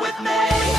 with me.